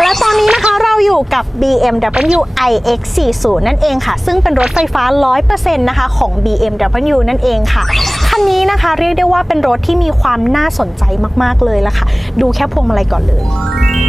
และตอนนี้นะคะเราอยู่กับ BMW iX40 นั่นเองค่ะ ซึ่งเป็นรถไฟฟ้า 100%นะคะของ BMW นั่นเองค่ะ คันนี้นะคะเรียกได้ว่าเป็นรถที่มีความน่าสนใจมากๆเลยละค่ะ ดูแค่พวงมาลัยก่อนเลย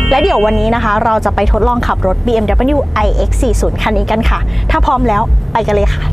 และเดี๋ยววันนี้นะคะ เราจะไปทดลองขับรถ BMW iX40 คันนี้กันค่ะ ถ้าพร้อมแล้วไปกันเลยค่ะ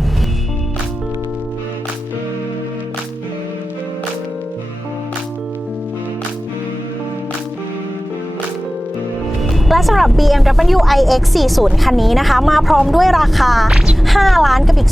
และสำหรับ BMW iX40 คันนี้นะคะ มาพร้อมด้วยราคา 5 ล้านกับอีก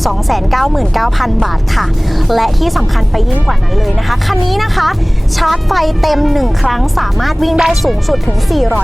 299,000 บาทค่ะ และที่สำคัญไปยิ่งกว่านั้นเลยนะคะ คันนี้นะคะ ชาร์จไฟเต็ม 1 ครั้งสามารถวิ่งได้สูงสุดถึง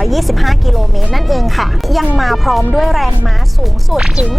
425 กิโลเมตรนั่นเองค่ะ ยังมาพร้อมด้วยแรงม้าสูงสุดถึง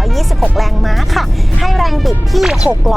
326 แรงม้าค่ะ ให้แรงบิดที่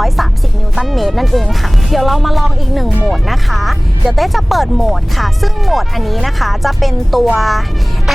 630 นิวตันเมตรนั่นเองค่ะ เดี๋ยวเรามาลองอีกหนึ่งโหมดนะคะ เดี๋ยวเต้จะเปิดโหมดค่ะ ซึ่งโหมดอันนี้นะคะจะเป็นตัว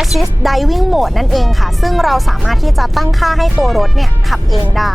Assist Diving Mode นั่นเองค่ะ ซึ่งเราสามารถที่จะตั้งค่าให้ตัวรถเนี่ยขับเองได้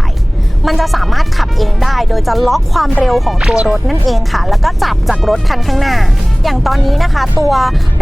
มันจะสามารถขับเองได้ โดยจะล็อกความเร็วของตัวรถนั่นเองค่ะ แล้วก็จับจากรถคันข้างหน้า อย่างตอนนี้นะคะตัว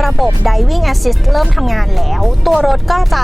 ระบบ Diving Assist เริ่มทำงานแล้ว ตัวรถก็จะ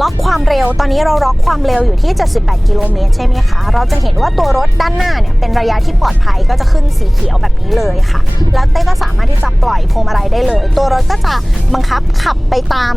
ล็อกความเร็ว ตอนนี้เราล็อกความเร็วอยู่ที่ 78 กิโลเมตรใช่ไหมคะ เราจะเห็นว่าตัวรถด้านหน้าเนี่ยเป็นระยะที่ปลอดภัยก็จะขึ้นสีเขียวแบบนี้เลยค่ะ แล้วเต้ก็สามารถที่จะปล่อยพวงมาลัยได้เลย ตัวรถก็จะบังคับขับไปตาม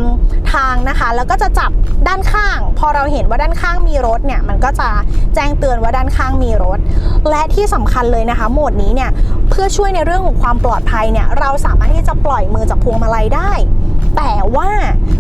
ทางนะคะ แล้วก็จะจับด้านข้าง พอเราเห็นว่าด้านข้างมีรถเนี่ยมันก็จะแจ้งเตือนว่าด้านข้างมีรถ และที่สำคัญเลยนะคะ โหมดนี้เนี่ยเพื่อช่วยในเรื่องของความปลอดภัยเนี่ยเราสามารถที่จะปล่อยมือจากพวงมาลัยได้ แต่ว่า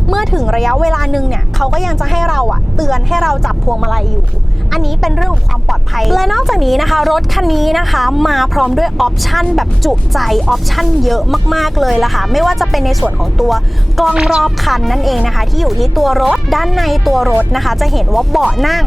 เมื่อถึงระยะเวลาหนึ่งเนี่ยเขาก็ยังจะให้เราอะเตือนให้เราจับพวงมาลัยอยู่ อันนี้เป็นเรื่องของความปลอดภัย และนอกจากนี้นะคะ รถคันนี้นะคะมาพร้อมด้วยออปชันแบบจุใจออปชันเยอะมากๆเลยละค่ะ ไม่ว่าจะเป็นในส่วนของตัวกล้องรอบคันนั่นเองนะคะ ที่อยู่ที่ตัวรถด้านในตัวรถนะคะ จะเห็นว่าเบาะนั่ง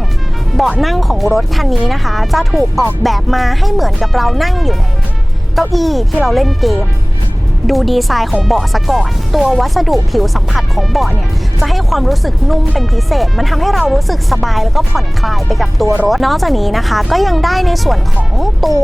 เบาะนั่งของรถคันนี้นะคะ จะถูกออกแบบมาให้เหมือนกับเรานั่งอยู่ในเก้าอี้ที่เราเล่นเกม ดูดีไซน์ของเบาะซะก่อน ตัววัสดุผิวสัมผัสของเบาะเนี่ยจะให้ความรู้สึกนุ่มเป็นพิเศษ มันทำให้เรารู้สึกสบายแล้วก็ผ่อนคลายไปกับตัวรถ นอกจากนี้นะคะ ก็ยังได้ในส่วนของตัว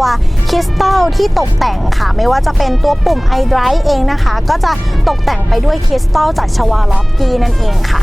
คริสตัลที่ตกแต่งค่ะ ไม่ว่าจะเป็นตัวปุ่ม iDrive เองนะคะ ก็จะตกแต่งไปด้วยคริสตัลจากชวาล็อกกี้นั่นเองค่ะ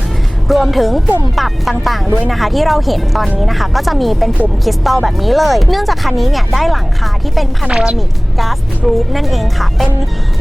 รวมถึงปุ่มปรับต่างๆ ด้วยนะคะ ที่เราเห็นตอนนี้นะคะ ก็จะมีเป็นปุ่มคริสตัลแบบนี้เลย เนื่องจากคันนี้เนี่ยได้หลังคาที่เป็นพาโนรามิกก๊าซรูฟนั่นเองค่ะ เป็น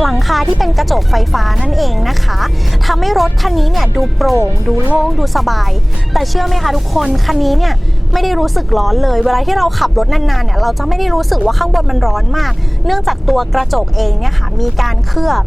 หลังคาที่เป็นกระจกไฟฟ้านั่นเองนะคะทำให้รถคันนี้เนี่ยดูโปร่ง ดูโล่งดูสบาย แต่เชื่อไหมคะทุกคนคันนี้เนี่ยไม่ได้รู้สึกร้อนเลย เวลาที่เราขับรถนานๆเนี่ยเราจะไม่ได้รู้สึกว่าข้างบนมันร้อนมาก เนื่องจากตัวกระจกเองเนี่ยค่ะมีการเคลือบ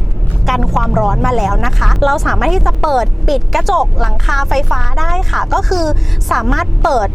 กันความร้อนมาแล้วนะคะ เราสามารถที่จะเปิดปิดกระจกหลังคาไฟฟ้าได้ค่ะ ก็คือสามารถเปิด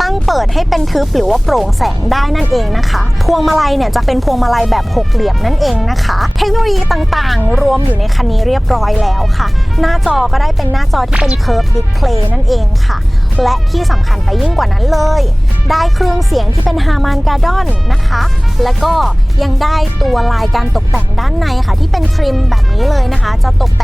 ตั้งเปิดให้เป็นทึบหรือว่าโปร่งแสงได้นั่นเองนะคะ พวงมาลัยเนี่ยจะเป็นพวงมาลัยแบบหกเหลี่ยมนั่นเองนะคะ เทคโนโลยีต่างๆ รวมอยู่ในคันนี้เรียบร้อยแล้วค่ะ หน้าจอก็ได้เป็นหน้าจอที่เป็น Curve Display นั่นเองค่ะ และที่สำคัญไปยิ่งกว่านั้นเลย ได้เครื่องเสียงที่เป็นฮามานการ์ดอนนะคะ และก็ยังได้ตัวลายการตกแต่งด้านในค่ะ ที่เป็นทริมแบบนี้เลยนะคะ จะตกแต่ง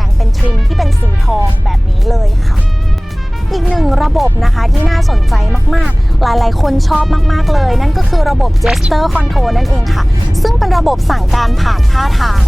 บบนะคะที่น่าสนใจมากๆ หลายๆ คนชอบมากๆเลย นั่นก็คือระบบ Gesture Control นั่นเองค่ะ ซึ่งเป็นระบบสั่งการผ่านท่าทาง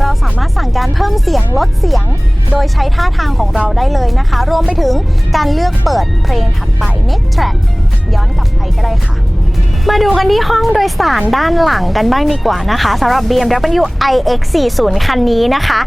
เราสามารถสั่งการเพิ่มเสียงลดเสียง โดยใช้ท่าทางของเราได้เลยนะคะ รวมไปถึงการเลือกเปิดเพลงถัดไป next track ย้อนกลับไปก็ได้ค่ะ มาดูกันที่ห้องโดยสารด้านหลังกันบ้างดีกว่านะคะสำหรับ BMW iX40 คันนี้นะคะ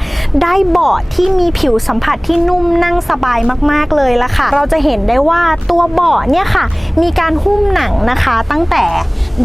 ได้เบาะที่มีผิวสัมผัสที่นุ่มนั่งสบายมากๆเลยละค่ะ เราจะเห็นได้ว่าตัวเบาะเนี่ยค่ะ มีการหุ้มหนังนะคะ ตั้งแต่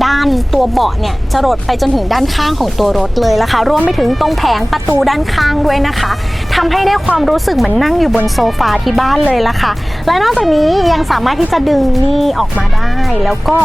ด้านตัวเบาะเนี่ยจะรดไปจนถึงด้านข้างของตัวรถเลยละค่ะ รวมไปถึงตรงแผงประตูด้านข้างด้วยนะคะทำให้ได้ความรู้สึกเหมือนนั่งอยู่บนโซฟาที่บ้านเลยละค่ะ และนอกจากนี้ยังสามารถที่จะดึงนี่ออกมาได้แล้วก็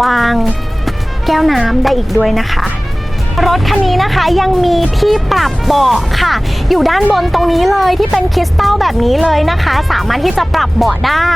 วางแก้วน้ำได้อีกด้วยนะคะ รถคันนี้นะคะยังมีที่ปรับเบาะค่ะ อยู่ด้านบนตรงนี้เลยที่เป็นคริสตัลแบบนี้เลยนะคะ สามารถที่จะปรับเบาะได้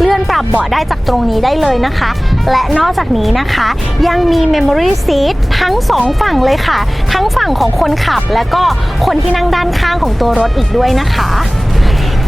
เลื่อนปรับเบาะได้จากตรงนี้ได้เลยนะคะ และนอกจากนี้นะคะ ยังมี Memory Seat ทั้งสองฝั่งเลยค่ะ ทั้งฝั่งของคนขับและก็คนที่นั่งด้านข้างของตัวรถอีกด้วยนะคะ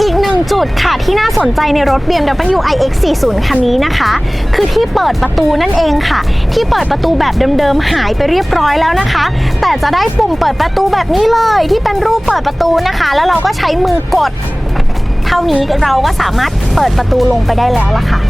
อีกหนึ่งจุดค่ะที่น่าสนใจในรถ BMW iX 40คันนี้นะคะ คือที่เปิดประตูนั่นเองค่ะ ที่เปิดประตูแบบเดิมๆหายไปเรียบร้อยแล้วนะคะ แต่จะได้ปุ่มเปิดประตูแบบนี้เลย ที่เป็นรูปเปิดประตูนะคะ แล้วเราก็ใช้มือกด เท่านี้เราก็สามารถเปิดประตูลงไปได้แล้วล่ะค่ะ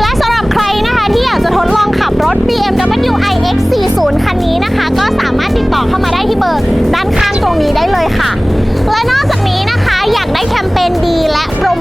และสำหรับใครนะคะที่อยากจะทดลองขับรถ BMW iX 40คันนี้นะคะ ก็สามารถติดต่อเข้ามาได้ที่เบอร์ด้านข้างตรงนี้ได้เลยค่ะและ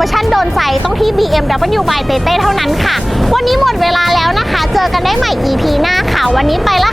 มชันโดนใจต้องที่ BMW by เต้เท่านั้นค่ะ วันนี้หมดเวลาแล้วนะคะ เจอกันได้ใหม่ EP หน้าค่ะ วันนี้ไปละ